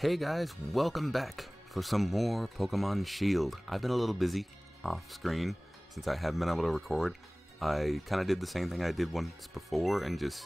Hey guys, welcome back for some more Pokemon Shield. I've been a little busy off screen since I haven't been able to record. I kind of did the same thing I did once before and just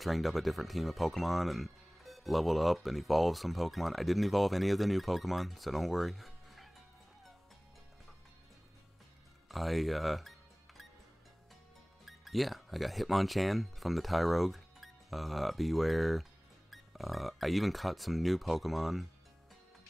trained up a different team of Pokemon and leveled up and evolved some Pokemon. I didn't evolve any of the new Pokemon, so don't worry. I, uh, yeah, I got Hitmonchan from the Tyrogue, uh, Bewear. Uh, I even caught some new Pokemon,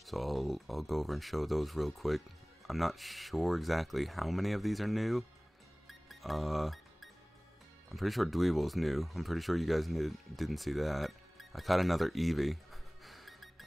so I'll, I'll go over and show those real quick. I'm not sure exactly how many of these are new. Uh, I'm pretty sure Dwebble's new. I'm pretty sure you guys knew, didn't see that. I caught another Eevee.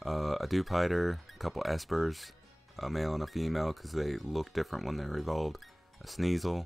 Uh, a Dewpider, a couple Espurrs, a male and a female because they look different when they're evolved. A Sneasel,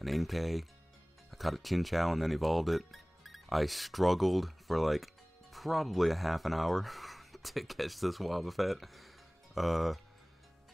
an Inkay, I caught a Chinchou and then evolved it. I struggled for like probably a half an hour to catch this Wobbuffet. Uh,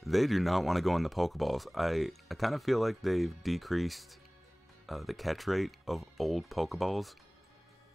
they do not want to go in the Pokeballs. I, I kind of feel like they've decreased uh, the catch rate of old Pokeballs.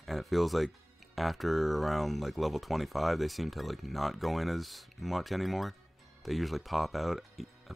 And it feels like after around like level 25, they seem to like not go in as much anymore. They usually pop out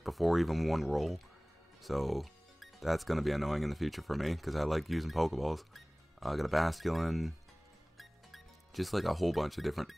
before even one roll. So that's going to be annoying in the future for me because I like using Pokeballs. I got a Basculin, just like a whole bunch of different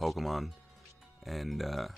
Pokemon. And uh,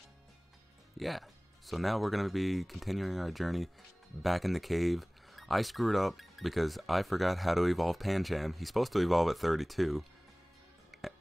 yeah, so now we're going to be continuing our journey back in the cave. I screwed up because I forgot how to evolve Pancham. He's supposed to evolve at 32.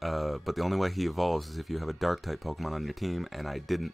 Uh, but the only way he evolves is if you have a dark type Pokemon on your team, and I didn't.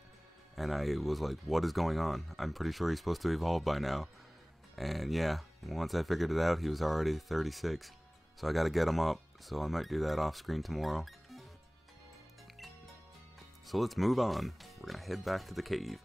And I was like, what is going on? I'm pretty sure he's supposed to evolve by now. And yeah, once I figured it out, he was already 36. So I gotta get him up. So I might do that off screen tomorrow. So let's move on. We're gonna head back to the cave.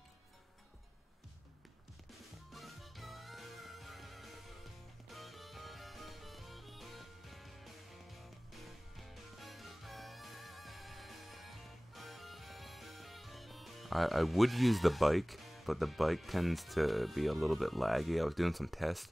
I, I would use the bike but the bike tends to be a little bit laggy. I was doing some tests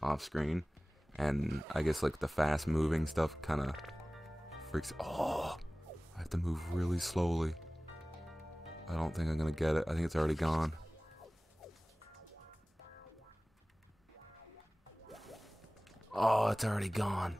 off screen, and I guess like the fast moving stuff kind of freaks. Oh, I have to move really slowly. I don't think I'm gonna get it. I think it's already gone. Oh, it's already gone.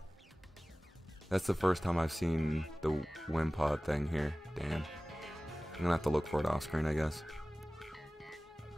That's the first time I've seen the Wimpod thing here. Damn. I'm gonna have to look for it off screen, I guess.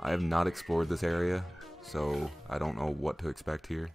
I have not explored this area, so I don't know what to expect here.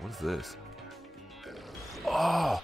What is this? Oh!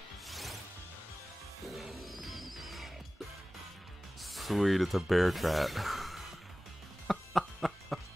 Sweet, it's a bear trap.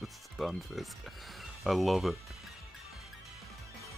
Stun Stunfisk. I love it.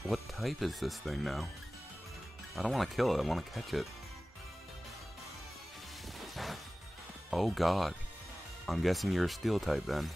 What type is this thing now? I don't want to kill it, I want to catch it. Oh god. I'm guessing you're a steel type then.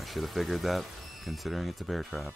I should have figured that, considering it's a bear trap.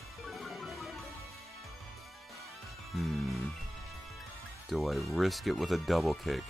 Do I risk it with a double kick?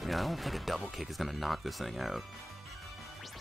I mean, I don't think a double kick is going to knock this thing out.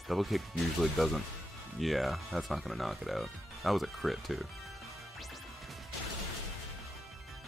Double kick usually doesn't... Yeah, that's not going to knock it out. That was a crit, too.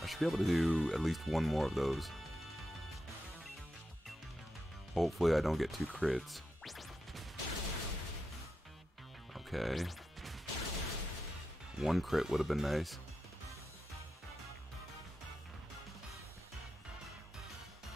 I should be able to do at least one more of those. Hopefully I don't get two crits. Okay. One crit would have been nice.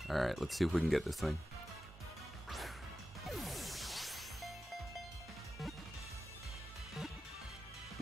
Alright, let's see if we can get this thing.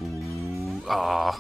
Ooh, ah.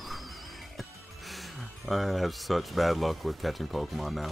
I have such bad luck with catching Pokemon now.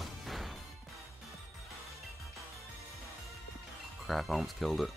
Crap, I almost killed it.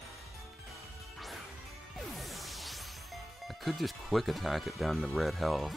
I could just quick attack it down to red health.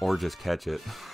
Or just catch it.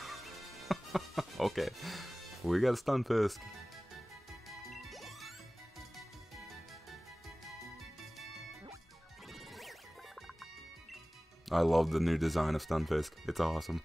okay. We got a Stunfisk. I love the new design of Stunfisk. It's awesome.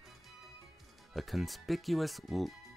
A conspicuous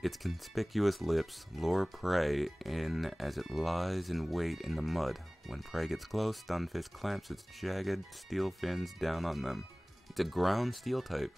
its conspicuous lips lure prey in as it lies in wait in the mud. When prey gets close, Stunfisk clamps its jagged steel fins down on them. It's a ground steel type.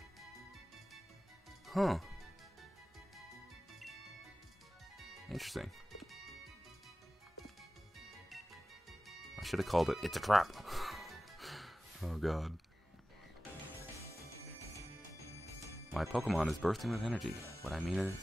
Huh. Interesting. I should have called it, it's a trap. oh god. My Pokemon is bursting with energy. What I mean is...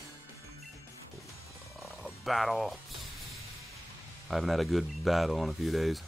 Uh, battle! I haven't had a good battle in a few days.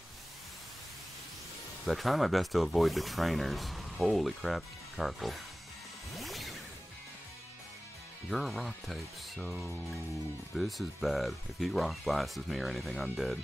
I try my best to avoid the trainers. Holy crap, Carkol. You're a rock type, so this is bad. If he rock blasts me or anything, I'm dead.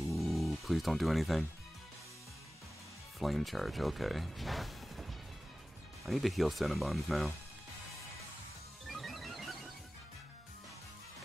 Ooh, please don't do anything. Flame charge, okay. I need to heal Cinnabons now.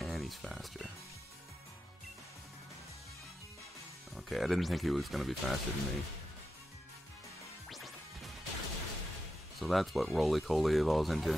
And he's faster. Okay, I didn't think he was going to be faster than me. So that's what Rolycoly evolves into.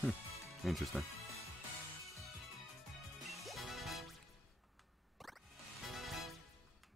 Hmm, interesting.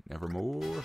Nevermore.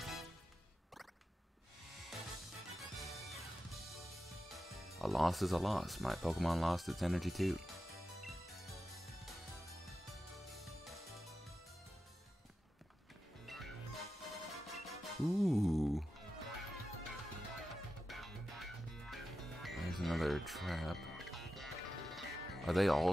A loss is a loss. My Pokemon lost its energy too.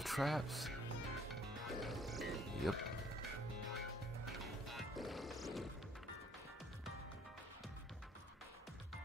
Traps? Yep.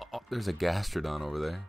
Oh, oh, there's a Gastrodon over there.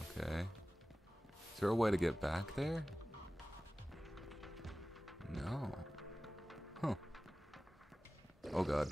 Okay. Is there a way to get back there? No. Huh. Oh god.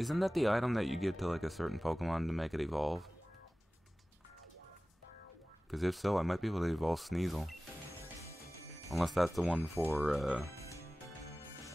Isn't that the item that you give to like a certain Pokemon to make it evolve? Because if so, I might be able to evolve Sneasel. Unless that's the one for uh,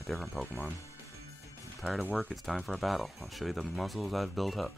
a different Pokemon. I'm tired of work, it's time for a battle. I'll show you the muscles I've built up.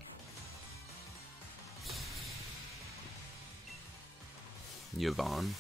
Yvonne.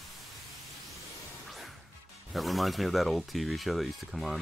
That reminds me of that old TV show that used to come on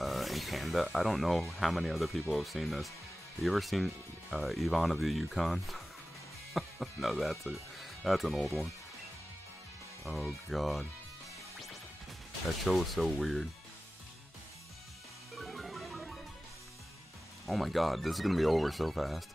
uh, in Canada. I don't know how many other people have seen this. Have you ever seen uh, Yvonne of the Yukon? no, that's a that's an old one. Oh god, that show was so weird. Oh my god, this is gonna be over so fast.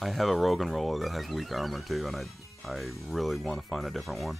I have a Roggenrola that has weak armor too, and I I really want to find a different one.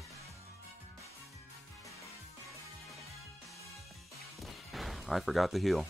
I forgot to heal.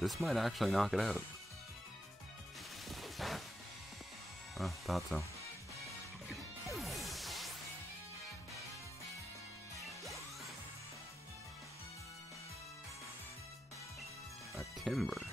This might actually knock it out. Oh, thought so. A Timburr.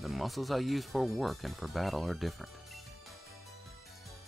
The muscles I use for work and for battle are different.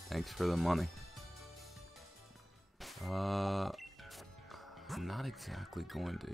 Thanks for the money. Uh, I'm not exactly going to...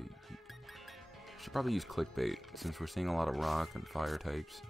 Should probably use clickbait, since we're seeing a lot of rock and fire types.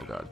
Oh god.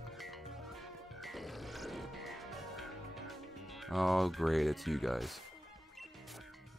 Oh great, it's you guys.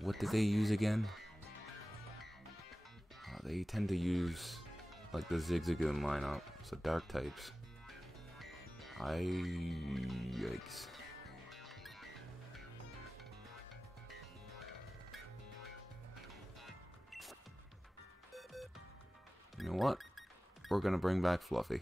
What did they use again? Uh, they tend to use like the Zigzagoon lineup, so dark types. I yikes. You know what? We're gonna bring back Fluffy.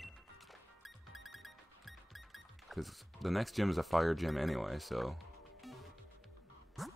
Because the next gym is a fire gym anyway, so...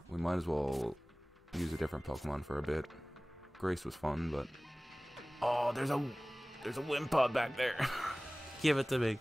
We might as well use a different Pokemon for a bit. Grace was fun, but Oh, there's a there's a Wimpod back there. Give it to me.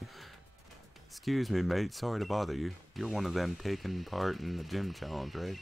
Excuse me, mate. Sorry to bother you. You're one of them taking part in the gym challenge, right?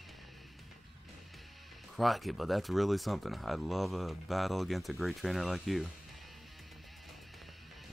Crikey, but that's really something. I'd love a battle against a great trainer like you.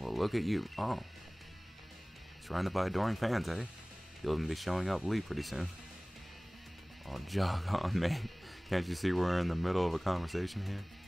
Well, look at you. Oh. Surrounded by adoring fans, eh? You'll even be showing up Lee pretty soon. Oh, jog on, mate. Can't you see we're in the middle of a conversation here?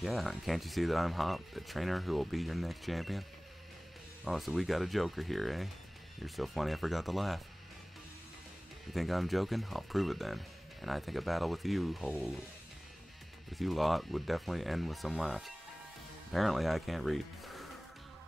Yeah, and can't you see that I'm Hop, the trainer who will be your next champion? Oh, so we got a joker here, eh? You're so funny I forgot to laugh. You think I'm joking? I'll prove it then. And I think a battle with you whole with you lot would definitely end with some laughs. Apparently I can't read.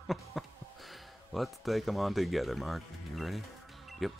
Let's take them on together, Mark. You ready? Yep.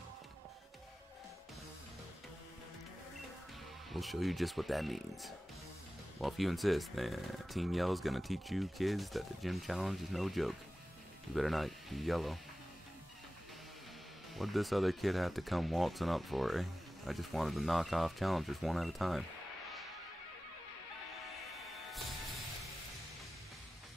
We'll show you just what that means. Well, if you insist, then Team Yellow's gonna teach you kids that the gym challenge is no joke. You better not be yellow. What'd this other kid have to come waltzing up for, eh? I just wanted to knock off challengers one at a time.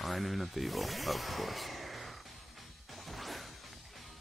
Fine a Thievul, of course.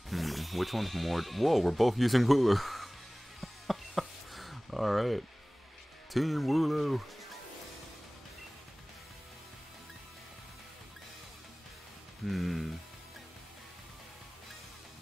Hmm, which one's more... Whoa, we're both using Wooloo. Alright. Team Wooloo. Hmm.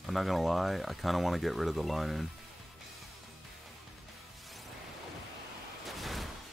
I'm not gonna lie, I kind of want to get rid of the Linoone.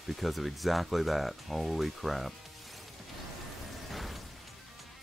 Because of exactly that. Holy crap.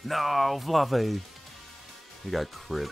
No, Fluffy! He got crit.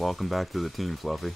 Welcome back to the team, Fluffy.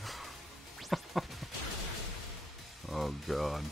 oh, God.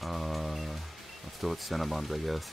Uh, let's go Cinnabons, I guess.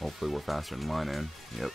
Hopefully we're faster than Linoone. Yep.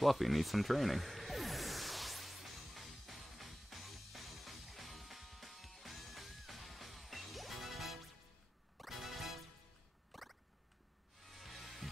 Fluffy needs some training.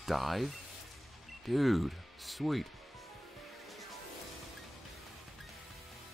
Dive? Dude, sweet.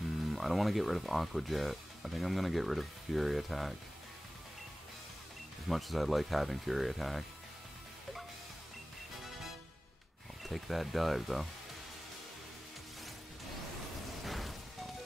Hmm, I don't want to get rid of Aqua Jet. I think I'm going to get rid of Fury Attack. As much as I'd like having Fury Attack. I'll take that dive, though.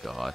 God.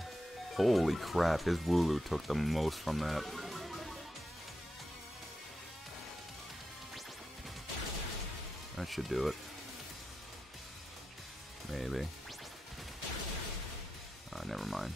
Holy crap, his Wooloo took the most from that. That should do it. Maybe. Uh, never mind.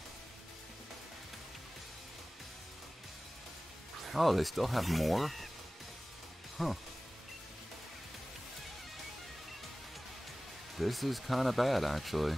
Oh, they still have more? Huh. This is kind of bad, actually.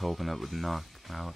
Hoping that would knock out.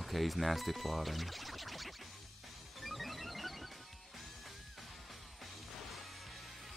Okay, he's nasty plotting.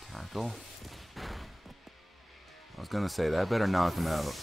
Tackle. I was gonna say, that better knock him out.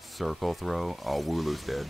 Circle throw. Oh, Wooloo's dead.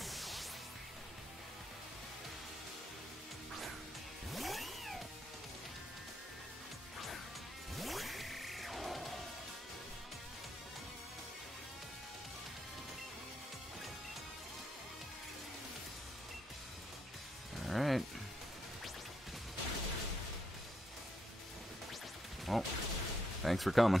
Thanks for coming.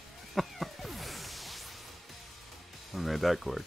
I made that quick.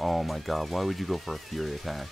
Oh my god, why would you go for a Fury attack?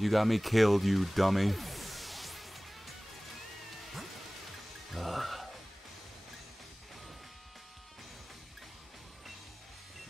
You got me killed, you dummy.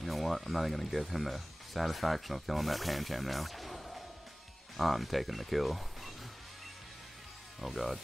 You know what? I'm not even gonna give him the satisfaction of killing that Pancham now. I'm taking the kill. Oh god.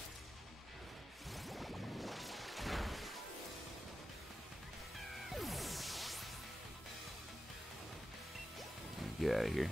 Get out of here.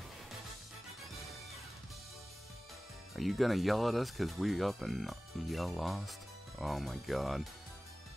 Are you gonna yell at us because we up and yell lost? Oh my god.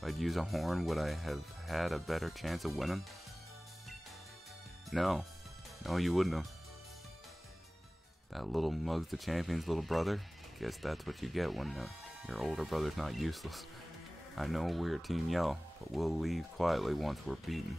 If I'd use a horn, would I have had a better chance of winning? No. No, you wouldn't have. That little Mugs the Champion's little brother? Guess that's what you get when uh, your older brother's not useless. I know we're Team Yell, but we'll leave quietly once we're beaten.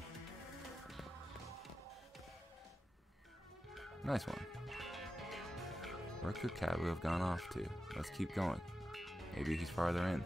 Nice one. Where could Kabu have gone off to? Let's keep going. Maybe he's farther in.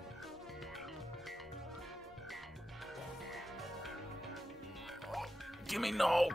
Gimme no!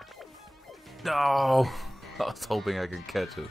No! I was hoping I could catch it.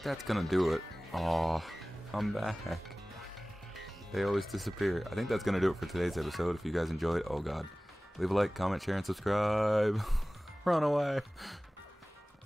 Think that's gonna do it. Oh, I'm back. They always disappear. I think that's to do it for today's episode. If you guys enjoyed, oh god. Leave a like, comment, share, and subscribe. Run away.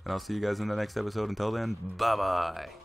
And I'll see you guys in the next episode. Until then, bye-bye.